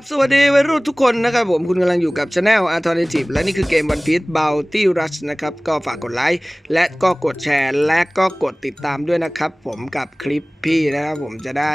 ับสวัสดีวัยรุ่นทุกคนนะครับผมคุณกำลังอยู่กับ Channel Alternative และนี่คือเกม One Piece Bounty Rush นะครับ ก็ฝากกดไลค์และก็กดแชร์ และก็กดติดตามด้วยนะครับ ผมกับคลิปพี่นะครับผมจะได้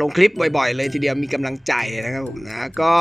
ลงคลิปบ่อยๆ เลยทีเดียวมีกำลังใจนะครับผมนะ ก็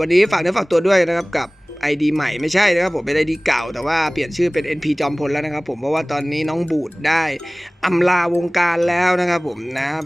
วันนี้ฝากเนื้อฝากตัวด้วยนะครับกับ ID ใหม่ไม่ใช่นะครับผมเป็น ID เก่า แต่ว่าเปลี่ยนชื่อเป็น NP จอมพลแล้วนะครับผมเพราะว่าตอนนี้น้องบูดได้อำลาวงการแล้วนะครับผมนะครับ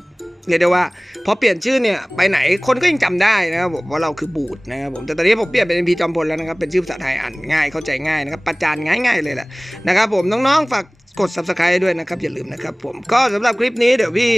เรียกได้ว่าพอเปลี่ยนชื่อเนี่ยไปไหนคนก็ยังจำได้นะครับผมว่าเราคือบูดนะครับผมแต่ตอนนี้ผมเปลี่ยนเป็น NP จอมพลแล้วนะครับเป็นชื่อภาษาไทยอ่านง่ายเข้าใจง่ายนะครับประจานง่ายๆเลยแหละนะครับผมน้องๆฝากกด subscribe ด้วยนะครับ อย่าลืมนะครับผมก็สำหรับคลิปนี้เดี๋ยวพี่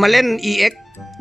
มาเล่น EX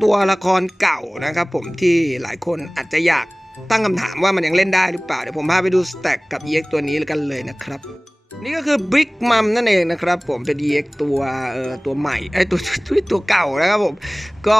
ตัวละครเก่านะครับผมที่หลายคนอาจจะอยากตั้งคำถามว่ามันยังเล่นได้หรือเปล่า เดี๋ยวผมพาไปดูสแต็กกับ EX ตัวนี้กันเลยนะครับ นี่ก็คือ Big Mom นั่นเองนะครับผมเป็น EX ตัวเอ่อตัวใหม่ไอตัวตัวตัวเก่านะครับผมก็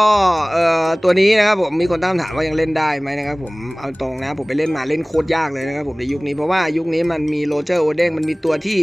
เอ่อตัวนี้นะครับผมมีคนตั้งถามว่ายังเล่นได้ไหมนะครับผมเอาตรงนะผมไปเล่นมาเล่นโคตรยากเลยนะครับผมในยุคนี้เพราะว่ายุคนี้มันมีโรเจอร์โอเด้งมันมีตัวที่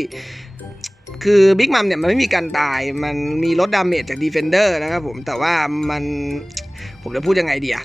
คือบิ๊กมัมเนี่ยมันไม่มีการตาย มันมีลดดาเมจจากดีเฟนเดอร์นะครับผมแต่ว่ามันผมจะพูดยังไงดีอะ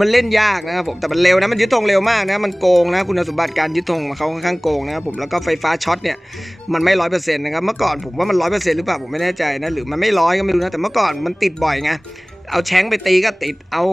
มันเล่นยากนะครับผมแต่มันเร็วนะมันยึดธงเร็วมากนะมันโกงนะคุณสมบัติการยึดธงของเขาค่อนข้างโกงนะครับผมแล้วก็ไฟฟ้าช็อตเนี่ยมันไม่ร้อยเปอร์เซ็นต์นะครับเมื่อก่อนผมว่ามันร้อยเปอร์เซ็นต์หรือเปล่าผมไม่แน่ใจนะหรือมันไม่ร้อยก็ไม่รู้นะแต่เมื่อก่อนมันติดบ่อยไงเอาแช้งไปตีก็ติดเอา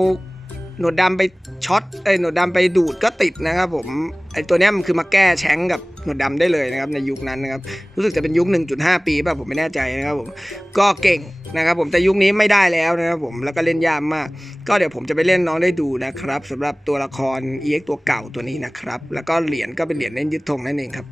หนวดดำไปช็อตเอ้หนวดดำไปดูดก็ติดนะครับผมไอตัวเนี้ยมันคือมาแก้แชงกับหนวดดำได้เลยนะครับในยุคนั้นนะครับรู้สึกจะเป็นยุค 1.5 ปีป่ะผมไม่แน่ใจนะครับผมก็เก่งนะครับผมแต่ยุคนี้ไม่ได้แล้วนะครับผมแล้วก็เล่นยากมาก ก็เดี๋ยวผมจะไปเล่นน้องได้ดูนะครับสำหรับตัวละคร EX ตัวเก่าตัวนี้นะครับแล้วก็เหรียญก็เป็นเหรียญเล่นยึดธงนั่นเองครับ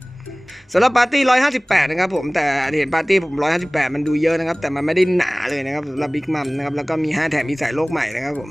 สำหรับปาร์ตี้ 158 นะครับผมแต่เห็นปาร์ตี้ผม 158 มันดูเยอะนะครับ แต่มันไม่ได้หนาเลยนะครับสำหรับบิ๊กมัมนะครับแล้วก็มี 5 แถมมีสายโลกใหม่นะครับผม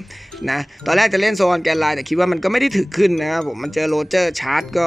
นะตอนแรกจะเล่นโซนแกนไลน์แต่คิดว่ามันก็ไม่ได้ถึกขึ้นนะครับผมมันเจอโรเจอร์ชาร์ตก็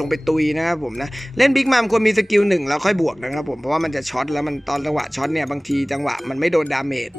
ลงไปตุยนะครับผมนะเล่นบิ๊กมัมควรมีสกิลหนึ่งแล้วค่อยบวกนะครับผมเพราะว่ามันจะช็อตแล้วมันตอนจังหวะช็อตเนี่ยบางทีจังหวะมันไม่โดนดาเมจ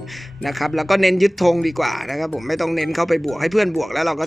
นะครับแล้วก็เน้นยึดธงดีกว่านะครับผมไม่ต้องเน้นเข้าไปบวกให้เพื่อนบวกแล้วเราก็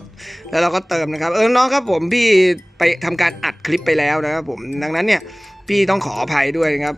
แล้วเราก็เติมนะครับเออน้องครับผมพี่ไปทำการอัดคลิปไปแล้วนะครับผมดังนั้นเนี่ย พี่ต้องขออภัยด้วยนะครับ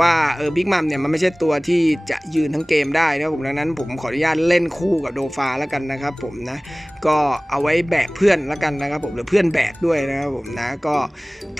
ว่าเออบิ๊กมัมเนี่ยมันไม่ใช่ตัวที่จะยืนทั้งเกมได้นะผมดังนั้นผมขออนุญาตเล่นคู่กับโดฟาแล้วกันนะครับ ผมนะก็เอาไว้แบกเพื่อนแล้วกันนะครับ ผมหรือเพื่อนแบกด้วยนะครับผมนะก็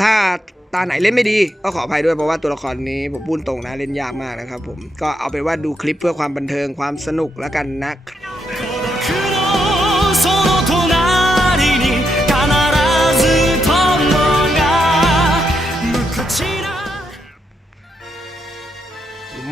ถ้าตาไหนเล่นไม่ดีก็ขออภัยด้วยเพราะว่าตัวละครนี้ผมพูดตรงนะเล่นยากมากนะครับ ผมก็เอาเป็นว่าดูคลิปเพื่อความบันเทิงความสนุกแล้วกันนะ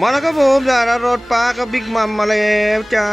มาแล้วครับผมจากรถปลากับบิ๊กมัมมาแล้วจ้า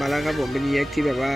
มาแล้วครับผมเป็น EX ที่แบบว่า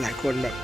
หลายคนแบบ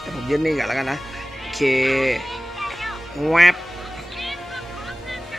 แต่ผมยืนนิ่กันแล้วกันนะโอเคแวบ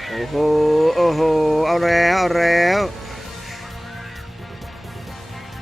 โอ้โหโอ้โหเอาแล้วเอาแล้ว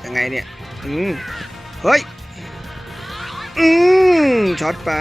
ยังไงเนี่ยอืมเฮ้ยอืมช็อตไป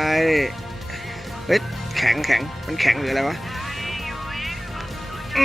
เฮ้ยแข็งแข็งมันแข็งหรืออะไรวะ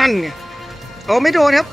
นั่นไงโอ้ไม่โดนครับ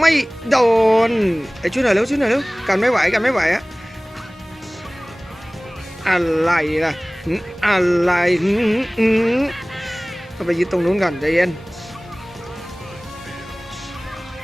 ไม่โดนไอ้ช่วยหน่อยเร็วช่วยหน่อยเร็วกันไม่ไหวกันไม่ไหวอะอะไรล่ะอะไรหึหึหึก็ไปยึดตรงนู้นก่อนใจเย็น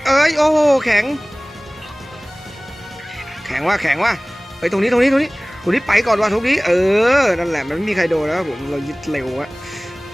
เอ้ยโอ้โหแข็ง แข็งว่าแข็งว่าไปตรงนี้ตรงนี้ตรงนี้ตรงนี้ไปก่อนว่าตรงนี้ เออนั่นแหละมันไม่มีใครโดนแล้วผมเรายึดเร็วอะ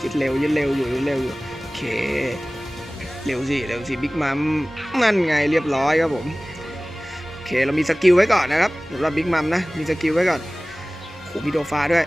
ยึดเร็วยึดเร็วอยู่ยึดเร็วอยู่ เคเร็วสิเร็วสิบิ๊กมัมนั่นไงเรียบร้อยครับผมโอเคเรามีสกิลไว้ก่อนนะครับสำหรับบิ๊กมัมนะมีสกิลไว้ก่อนโหมีโดฟาด้วย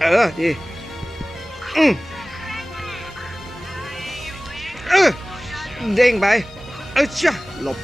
เออดีอืมเออเด้งไปเออจ้ะหลบ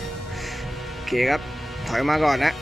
โอเคครับถอยมาก่อนนะ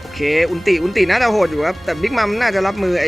โอเค อุนติอุนติน่าจะโหดอยู่ครับ แต่บิ๊กมัมน่าจะรับมือไอ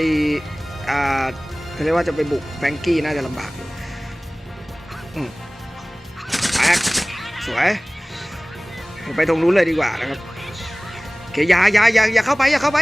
อ่า เขาเรียกว่าจะไปบุกแฟงกี้น่าจะลำบากอยู่แตกสวย ไปตรงนู้นเลยดีกว่านะครับเคอย่าอย่าอย่าอย่าเข้าไปอย่าเข้าไป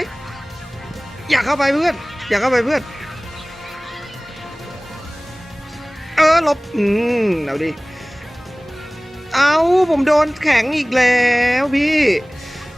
อย่าเข้าไปเพื่อน อย่าเข้าไปเพื่อน เออลบ อืมเอาดิ เอาผมโดนแข็งอีกแล้วพี่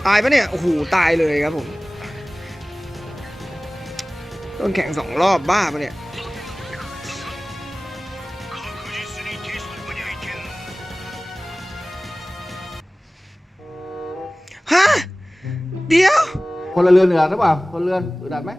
ตายปะเนี่ย โอ้โห ตายเลยครับผม้องแข่งสองรอบบ้าปะเนี่ยฮะเดี๋ยว คนละเรือนเหนือหรือเปล่า คนเรือนอึดอัดไหม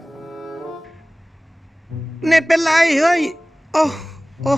เน็ตเป็นไร เฮ้ย โอ้ โอ้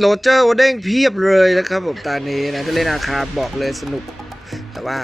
โรเจอร์โอเด้งเพียบเลยนะครับผมตานี้นะถ้าเล่นอาคาบอกเลยสนุก แต่ว่า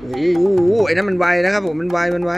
โอ้โหไอ้นั่นมันไวนะครับผมมันไวมันไว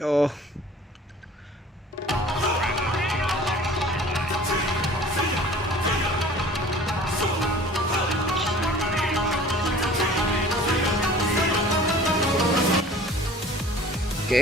โอ้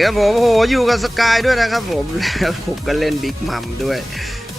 ครับผมโอ้โหอยู่กับสกายด้วยนะครับผมแล้วผมก็เล่นบิ๊กมัมด้วย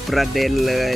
ประเด็นเลย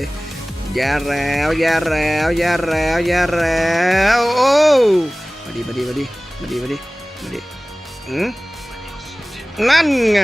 แย่แล้วแย่แล้วแย่แล้วแย่แล้วโอ้มาดีมาดีมาดีมาดีมาดีมาดีอืมนั่นไง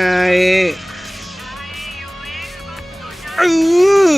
เอ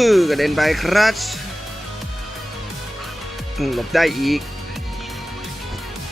อกระเด็นไปครับหลบได้อีก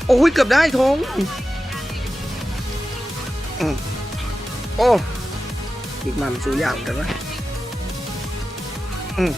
โอ้ยเกือบได้ทง อืมโอ้อีกมัมสู้ยากเหมือนกันวะอืม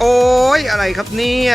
โอ้ยอะไรครับเนี่ย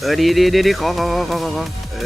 เออดีดีดีดีขอขอขอขอขอขอเอ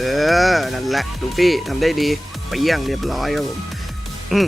อนั่นแหละลูฟี่ทำได้ดีไปเยี่ยงเรียบร้อยครับผมอืม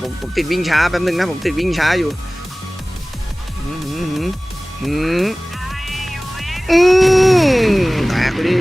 ผมผมติดวิ่งช้าแป๊บนึงนะผมติดวิ่งช้าอยู่อืมอืมอืมอืมแตกไปดิ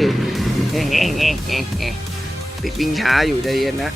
ติดวิ่งช้าอยู่ใจเย็นนะ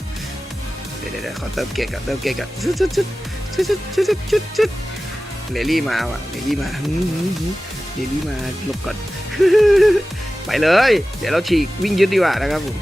เดี๋ยวเดี๋ยวขอเติมเกตก่อนเติมเกตก่อนชุดชุดชุดชุดชุดชุดชุดชุดชุดเลลี่มาว่ะเลลี่มาอืมอืมอืมเลลี่มาหลบก่อน ไปเลย เดี๋ยวเราฉีกวิ่งยึดดีกว่านะครับผม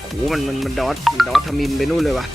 โอ้มันมันมันดอทมันดอททมินไปนู่นเลยว่ะ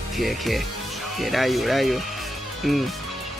โอเคโอเคโอเคได้อยู่ได้อยู่ อืม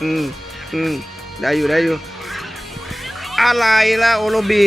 อืมอืมได้อยู่ได้อยู่ อะไรล่ะโอโรบี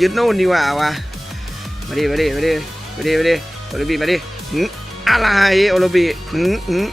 ยึดนู่นดีกว่าวะ มาดิมาดิมาดิมาดิมาดิโอโรบีมาดิหืมอะไรโอโรบีหืมหืม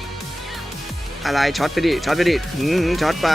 อะไรช็อตไปดิช็อตไปดิหืมหืมช็อตไป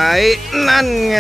นั่นไง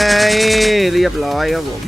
เรียบร้อยครับผม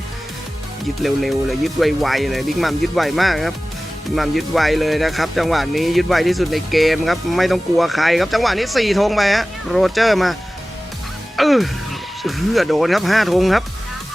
ยึดเร็วๆเลยยึดไวๆเลยบิ๊กมัมยึดไวมากครับมัมยึดไวเลยนะครับ จังหวะนี้ยึดไวที่สุดในเกมครับ ไม่ต้องกลัวใครครับ จังหวะนี้สี่ธงไปฮะโรเจอร์มาเออเฮือโดนครับห้าธงครับ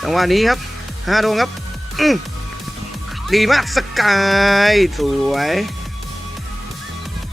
จังหวะนี้ครับห้าธงครับ อื ดีมากสกายสวย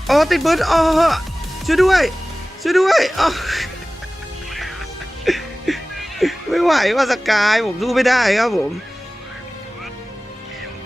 อ๋อติดเบิร์ดอ๋อช่วยด้วย ช่วยด้วยอ๋อไม่ไหวว่าสกายผมสู้ไม่ได้ครับผม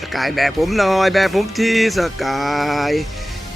สกายแบกผมหน่อย แบกผมทีสกาย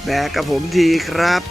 แบกกับผมทีครับ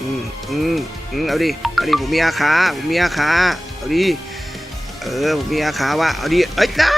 อืมอืมอืมเอาดิเอาดิผมมีอาคาผมมีอาคาเอาดิเออผมมีอาคาว่าเอาดิเอ้ยจ้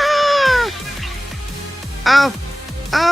เอาเอา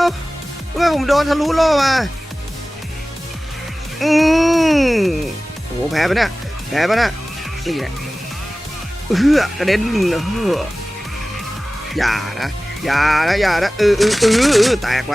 เมื่อผมโดนทะลุโล่มา อืมโอ้โหแพ้ปะเนี่ยแพ้ปะเนี่ยนี่แหละเฮือกระเด็นเฮืออย่านะ อย่านะ อย่านะ เออเออเออแตกไป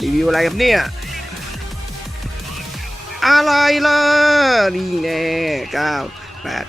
รีวิวอะไรครับเนี่ย อะไรล่ะ นี่แน่เก้าแปด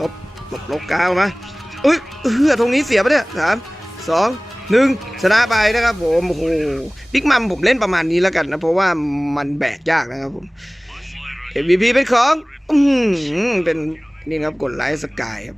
ลบ ลบลบเก้ามาเอ้ยเฮือตรงนี้เสียปะเนี่ยสาม สองหนึ่งชนะไปนะครับผมโอ้โหบิ๊กมัมผมเล่นประมาณนี้แล้วกันนะ เพราะว่ามันแบกยากนะครับผม MVP เป็นของ อืเป็นนี่ครับกดไลค์สกายครับ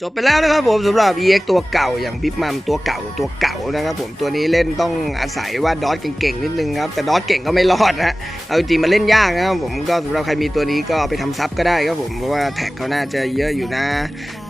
จบไปแล้วนะครับผมสำหรับ EX ตัวเก่าอย่างพิบมัมตัวเก่าตัวเก่านะครับผมตัวนี้เล่นต้องอาศัยว่าดอทเก่งๆนิดนึงครับแต่ดอทเก่งก็ไม่รอดนะเอาจริงๆมันเล่นยากนะครับผมก็สำหรับใครมีตัวนี้ก็เอาไปทำซับก็ได้ครับผมเพราะว่าแท็กเขาน่าจะเยอะอยู่นะ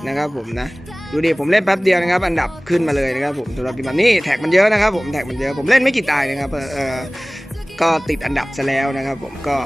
นะครับผมนะดูดิผมเล่นแป๊บเดียวนะครับ อันดับขึ้นมาเลยนะครับผมสำหรับพิบมัมนี่แท็กมันเยอะนะครับผมแท็กมันเยอะผมเล่นไม่กี่ตายนะครับเออก็ติดอันดับซะแล้วนะครับผมก็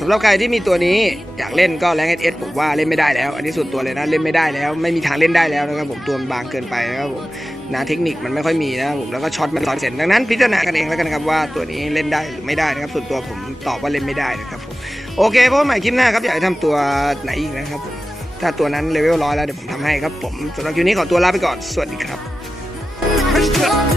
สำหรับใครที่มีตัวนี้อยากเล่นก็แรงเอสผมว่าเล่นไม่ได้แล้ว อันนี้ส่วนตัวเลยนะเล่นไม่ได้แล้ว ไม่มีทางเล่นได้แล้วนะครับผมตัวมันบางเกินไปนะครับผมนะเทคนิคมันไม่ค่อยมีนะครับผมแล้วก็ช็อตมันร้อยเซนดังนั้นพิจารณากันเองแล้วกันครับว่าตัวนี้เล่นได้หรือไม่ได้นะครับส่วนตัวผมตอบว่าเล่นไม่ได้นะครับผมโอเคพราะว่าใหม่คลิปหน้าครับอยากให้ทำตัวไหนอีกนะครับผมถ้าตัวนั้นเลเวลร้อยแล้วเดี๋ยวผมทำให้ครับผมสำหรับคลิปนี้ขอตัวลาไปก่อนสวัสดีครับ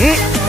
何を